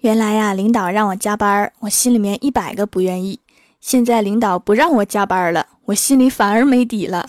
原来呀，领导让我加班，我心里面一百个不愿意。现在领导不让我加班了，我心里反而没底了。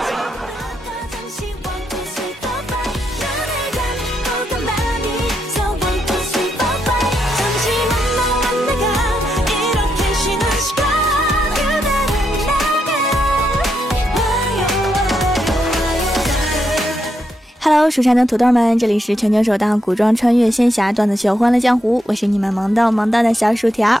Hello，蜀山的土豆们，这里是全球首档古装穿越仙侠段子秀《欢乐江湖》，我是你们萌到萌到的小薯条。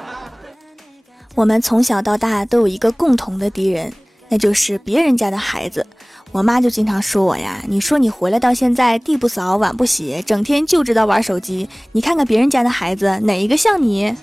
我们从小到大都有一个共同的敌人，那就是别人家的孩子。我妈就经常说我呀：“你说你回来到现在，地不扫，碗不洗，整天就知道玩手机。你看看别人家的孩子，哪一个像你？”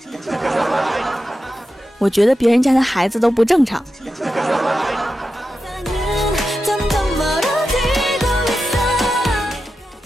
我觉得别人家的孩子都不正常。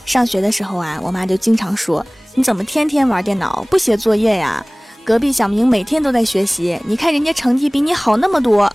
上学的时候啊，我妈就经常说：“你怎么天天玩电脑不写作业呀？隔壁小明每天都在学习，你看人家成绩比你好那么多。”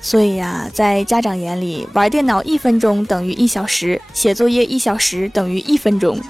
所以呀，在家长眼里，玩电脑一分钟等于一小时，写作业一小时等于一分钟。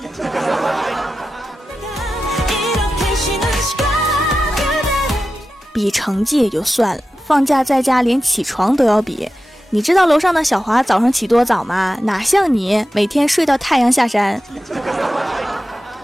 比成绩也就算了，放假在家连起床都要比。你知道楼上的小华早上起多早吗？哪像你每天睡到太阳下山。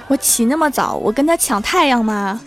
我起那么早，我跟他抢太阳吗？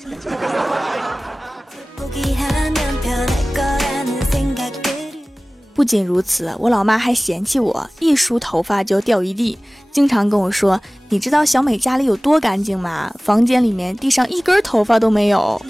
不仅如此，我老妈还嫌弃我一梳头发就掉一地，经常跟我说：“你知道小美家里有多干净吗？房间里面地上一根头发都没有。”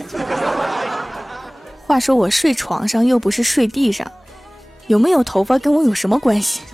话说我睡床上又不是睡地上。有没有头发跟我有什么关系？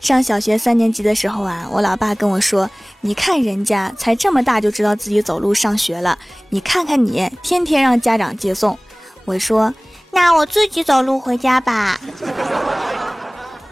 上小学三年级的时候啊，我老爸跟我说：“你看人家才这么大就知道自己走路上学了，你看看你，天天让家长接送。”我说：“那我自己走路回家吧。”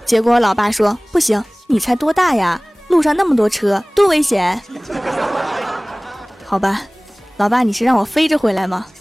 结果老爸说：“不行，你才多大呀？路上那么多车，多危险！”好吧。老爸，你是让我飞着回来吗？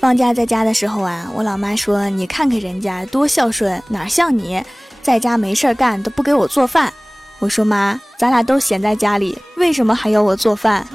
放假在家的时候啊，我老妈说：“你看看人家多孝顺，哪像你，在家没事干都不给我做饭。”我说：“妈，咱俩都闲在家里，为什么还要我做饭？”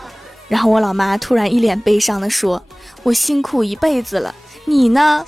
然后我老妈突然一脸悲伤的说：“我辛苦一辈子了，你呢？”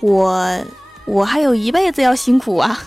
我我还有一辈子要辛苦啊！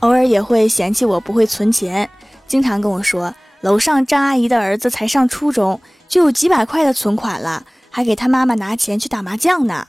偶尔也会嫌弃我不会存钱，经常跟我说，楼上张阿姨的儿子才上初中就有几百块的存款了，还给他妈妈拿钱去打麻将呢。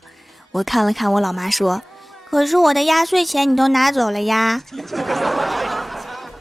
我看了看我老妈说，可是我的压岁钱你都拿走了呀。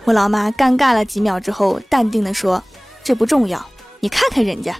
我老妈尴尬了几秒之后，淡定地说：“这不重要，你看看人家。”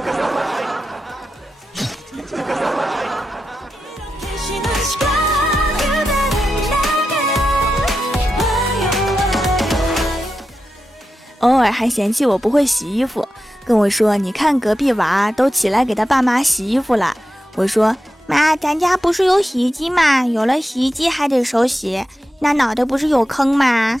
偶尔还嫌弃我不会洗衣服，跟我说：“你看隔壁娃都起来给他爸妈洗衣服了。”我说：“妈，咱家不是有洗衣机吗？有了洗衣机还得手洗。”那脑袋不是有坑吗？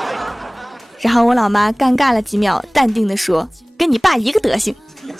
然后我老妈尴尬了几秒，淡定的说：“跟你爸一个德行。”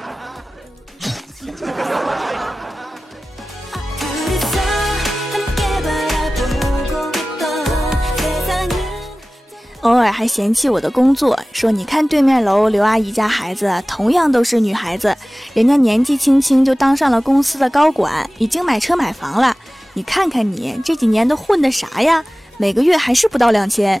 偶尔还嫌弃我的工作，说：“你看对面楼刘阿姨家孩子，同样都是女孩子，人家年纪轻轻就当上了公司的高管，已经买车买房了。”你看看你这几年都混的啥呀？每个月还是不到两千。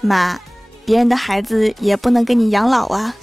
妈，别人的孩子也不能给你养老啊。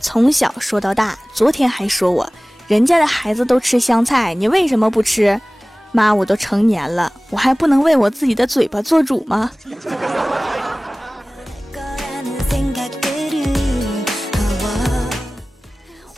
从小说到大，昨天还说我，人家的孩子都吃香菜，你为什么不吃？妈，我都成年了，我还不能为我自己的嘴巴做主吗？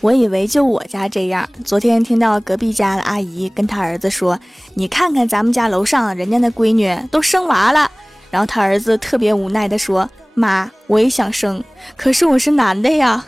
我以为就我家这样。昨天听到隔壁家的阿姨跟她儿子说：“你看看咱们家楼上人家那闺女都生娃了。”然后他儿子特别无奈的说：“妈，我也想生，可是我是男的呀。”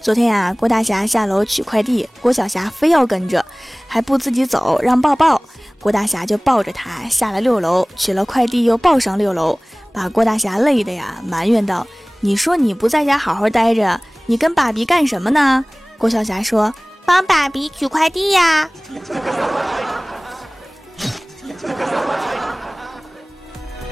昨天呀，郭大侠下楼取快递，郭小霞非要跟着，还不自己走，让抱抱。郭大侠就抱着他下了六楼，取了快递又抱上六楼，把郭大侠累的呀，埋怨道：“你说你不在家好好待着，你跟爸比干什么呢？”郭小霞说：“帮爸比取快递呀。”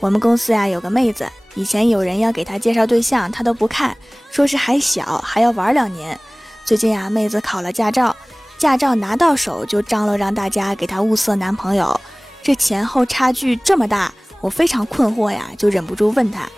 我们公司呀有个妹子，以前有人要给她介绍对象，她都不看，说是还小，还要玩两年。最近呀，妹子考了驾照，驾照拿到手就张罗让大家给她物色男朋友，这前后差距这么大，我非常困惑呀，就忍不住问她，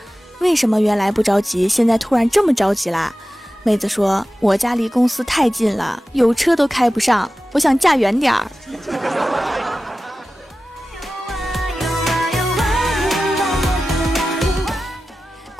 为什么原来不着急，现在突然这么着急啦？妹子说，我家离公司太近了，有车都开不上，我想嫁远点儿。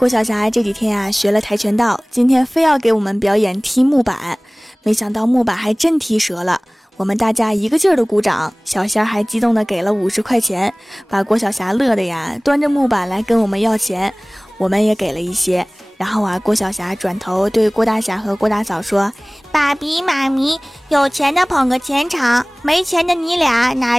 郭晓霞这几天啊学了跆拳道，今天非要给我们表演踢木板，没想到木板还真踢折了。我们大家一个劲儿的鼓掌，小仙儿还激动的给了五十块钱，把郭晓霞乐的呀，端着木板来跟我们要钱，我们也给了一些。然后啊，郭晓霞转头对郭大侠和郭大嫂说：“爸比妈咪，有钱的捧个钱场，没钱的你俩哪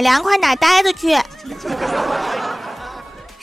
凉快哪待着去。”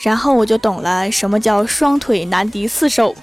然后我就懂了，什么叫双腿难敌四手。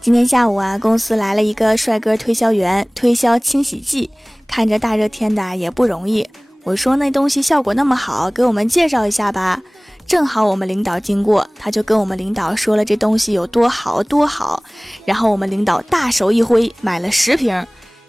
今天下午啊，公司来了一个帅哥推销员，推销清洗剂，看着大热天的也不容易。我说那东西效果那么好，给我们介绍一下吧。正好我们领导经过，他就跟我们领导说了这东西有多好多好。然后我们领导大手一挥，买了十瓶。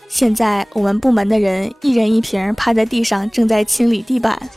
现在我们部门的人一人一瓶，趴在地上正在清理地板。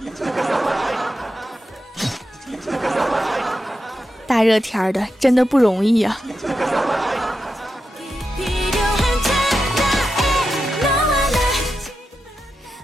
大热天的，真的不容易呀。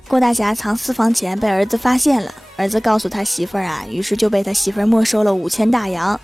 郭大侠藏私房钱被儿子发现了，儿子告诉他媳妇儿啊，于是就被他媳妇儿没收了五千大洋。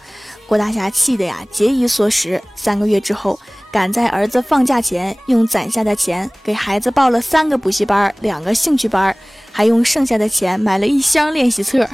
郭大侠气的呀，节衣缩食，三个月之后。赶在儿子放假前，用攒下的钱给孩子报了三个补习班、两个兴趣班，还用剩下的钱买了一箱练习册。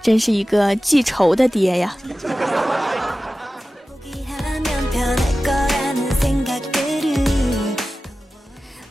真是一个记仇的爹呀！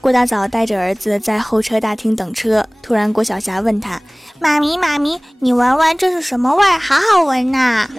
郭大嫂带着儿子在候车大厅等车，突然郭晓霞问他：“妈咪，妈咪，你闻闻这是什么味儿？好好闻呐！”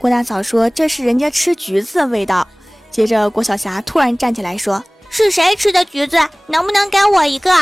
郭大嫂说：“这是人家吃橘子的味道。”接着郭晓霞突然站起来说：“是谁吃的橘子？能不能给我一个？”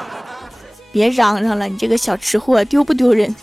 别嚷嚷了，你这个小吃货，丢不丢人？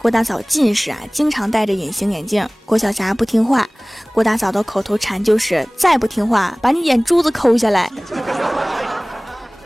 郭大嫂近视啊，经常戴着隐形眼镜。郭晓霞不听话，郭大嫂的口头禅就是“再不听话，把你眼珠子抠下来。”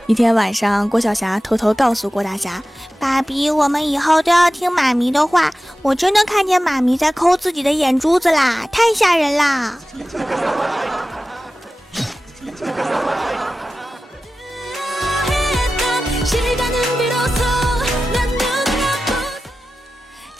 一天晚上，郭晓霞偷偷告诉郭大侠：“爸比，我们以后都要听妈咪的话。我真的看见妈咪在抠自己的眼珠子啦，太吓人啦！”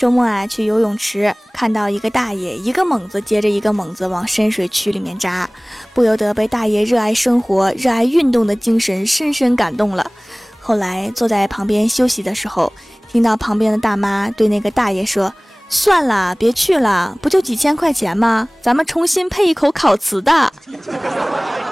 周末啊，去游泳池，看到一个大爷一个猛子接着一个猛子往深水区里面扎，不由得被大爷热爱生活、热爱运动的精神深深感动了。后来坐在旁边休息的时候，听到旁边的大妈对那个大爷说：“算了，别去了，不就几千块钱吗？咱们重新配一口烤瓷的。”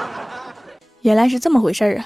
原来是这么回事儿啊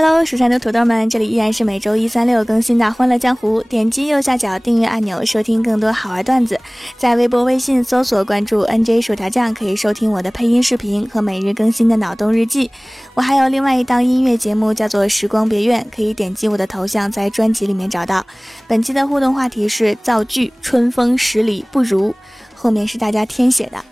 ！Hello，蜀山的土豆们，这里依然是每周一、三、六更新的《欢乐江湖》。点击右下角订阅按钮，收听更多好玩段子。在微博、微信搜索关注 NJ 薯条酱，可以收听我的配音视频和每日更新的脑洞日记。我还有另外一档音乐节目，叫做《时光别院》，可以点击我的头像，在专辑里面找到。本期的互动话题是造句：春风十里不如。后面是大家填写的。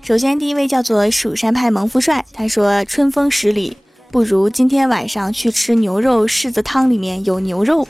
首先，第一位叫做蜀山派萌富帅，他说：“春风十里。”不如今天晚上去吃牛肉柿子汤，里面有牛肉。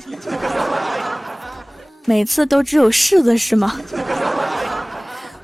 每次都只有柿子是吗？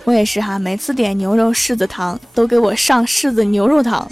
我也是哈，每次点牛肉柿子汤，都给我上柿子牛肉汤。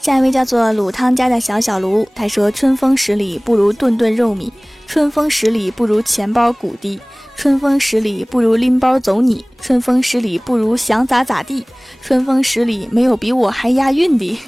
下一位叫做卤汤家的小小卢，他说：“春风十里不如顿顿肉米，春风十里不如钱包鼓滴，春风十里不如拎包走你，春风十里不如想咋咋地，春风十里没有比我还押韵的。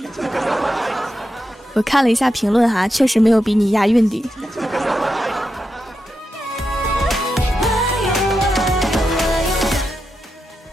”我看了一下评论哈，确实没有比你押韵的。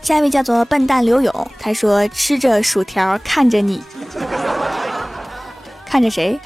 下一位叫做笨蛋刘勇，他说：“吃着薯条看着你。”看着谁？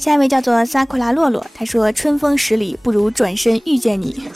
下一位叫做萨库拉洛洛，他说：“春风十里不如转身遇见你。”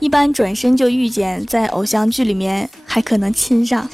一般转身就遇见，在偶像剧里面还可能亲上。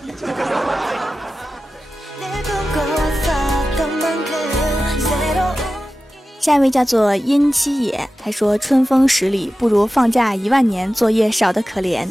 下一位叫做殷七野，他说：“春风十里不如放假一万年，作业少得可怜。”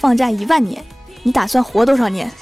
放假一万年，你打算活多少年？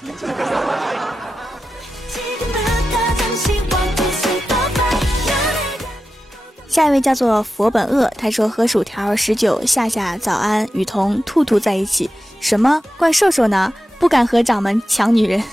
下一位叫做佛本恶，他说和薯条十九夏夏早安雨桐兔兔在一起，什么怪兽兽呢？不敢和掌门抢女人。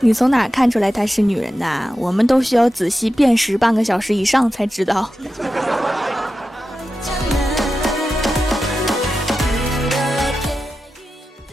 你从哪看出来她是女人的？我们都需要仔细辨识半个小时以上才知道。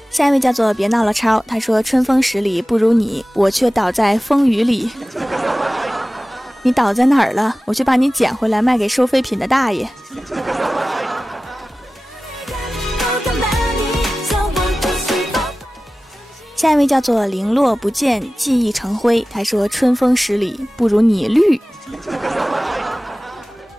下一位叫做别闹了超，他说春风十里不如你，我却倒在风雨里。你倒在哪儿了？我去把你捡回来卖给收废品的大爷。下一位叫做零落不见，记忆成灰，他说春风十里不如你绿。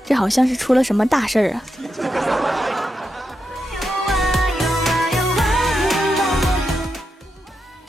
这好像是出了什么大事儿啊！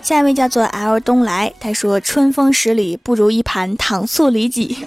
下一位叫做 L 东来，他说：“春风十里不如一盘糖醋里脊。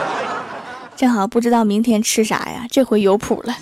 ”正好不知道明天吃啥呀，这回有谱了。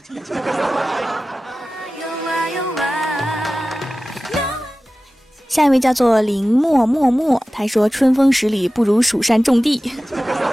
下一位叫做林默默默，他说：“春风十里不如蜀山种地。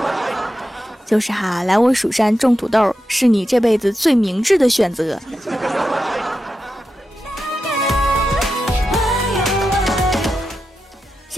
”就是哈，来我蜀山种土豆，是你这辈子最明智的选择。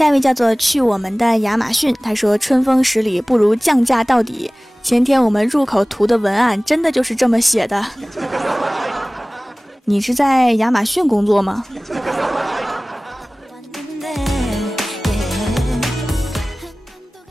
下一位叫做去我们的亚马逊，他说：“春风十里不如降价到底。”前天我们入口图的文案真的就是这么写的。你是在亚马逊工作吗？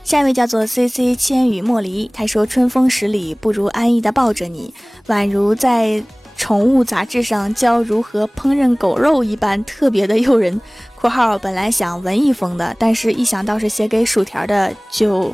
下一位叫做 C C 千羽莫离，他说：“春风十里不如安逸的抱着你，宛如在宠物杂志上教如何烹饪狗肉一般，特别的诱人。”括号本来想文艺风的，但是一想到是写给薯条的，就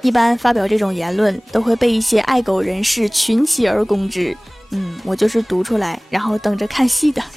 一般发表这种言论都会被一些爱狗人士群起而攻之。嗯，我就是读出来，然后等着看戏的。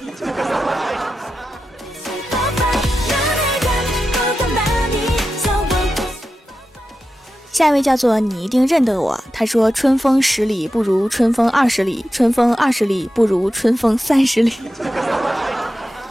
下一位叫做你一定认得我，他说春风十里不如春风二十里，春风二十里不如春风三十里。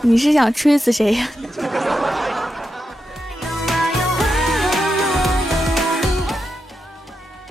你是想吹死谁呀？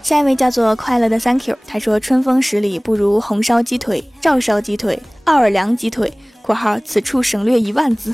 下一位叫做快乐的 Thank you，他说春风十里不如红烧鸡腿、照烧鸡腿、奥尔良鸡腿（括号此处省略一万字）。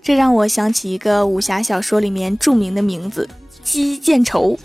这让我想起一个武侠小说里面著名的名字——姬见愁。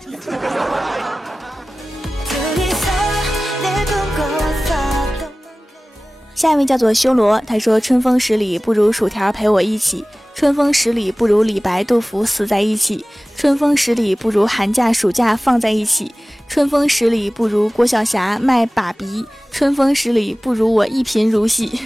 下一位叫做修罗，他说：“春风十里不如薯条陪我一起，春风十里不如李白、杜甫死在一起，春风十里不如寒假、暑假放在一起，春风十里不如郭晓霞卖把鼻，春风十里不如我一贫如洗。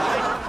”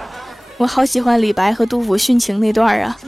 我好喜欢李白和杜甫殉情那段啊。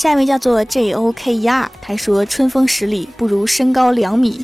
下一位叫做 joker 他说春风十里不如身高两米。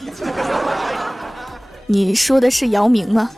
你说的是姚明吗？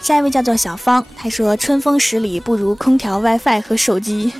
下一位叫做小芳他说春风十里不如空调 wifi 和手机。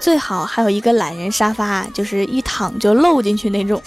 最好还有一个懒人沙发就是一躺就漏进去那种。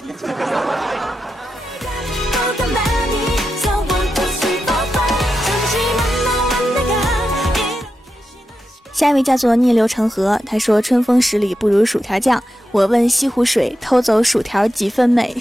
下一位叫做逆流成河，他说：“春风十里不如薯条酱。”我问西湖水偷走薯条几分美？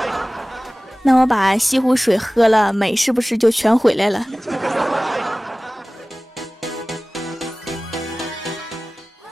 那我把西湖水喝了，美是不是就全回来了？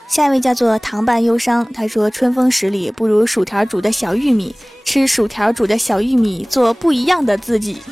下一位叫做糖拌忧伤，他说：“春风十里不如薯条煮的小玉米，吃薯条煮的小玉米，做不一样的自己。”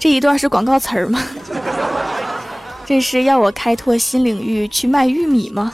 这一段是广告词儿吗？这是要我开拓新领域去卖玉米吗？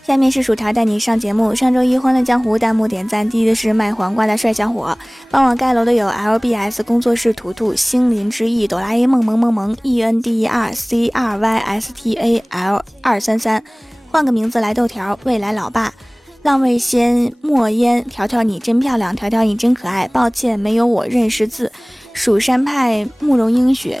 下面是薯条带你上节目。上周一欢乐江湖弹幕点赞第一的是卖黄瓜的帅小伙，帮我盖楼的有 LBS 工作室图图、星林之翼、哆啦 A 梦萌萌萌、E N D E R C R Y S T A L 二三三，换个名字来豆条，未来老爸。浪味仙墨烟，条条你真漂亮，条条你真可爱。抱歉没有我认识字。蜀山派慕容英雪，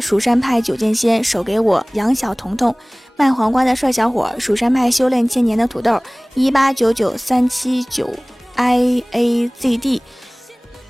蜀山派九剑仙，手给我杨小彤彤。卖黄瓜的帅小伙，蜀山派修炼千年的土豆，一八九九三七九 i a z d。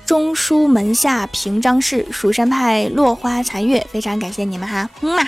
中书门下平章事，蜀山派落花残月，非常感谢你们哈，嗯嘛。